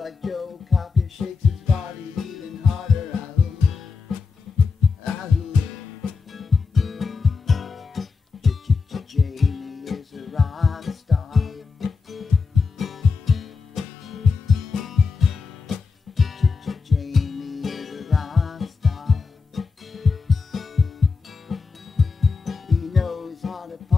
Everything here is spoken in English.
like Joe.